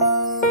嗯。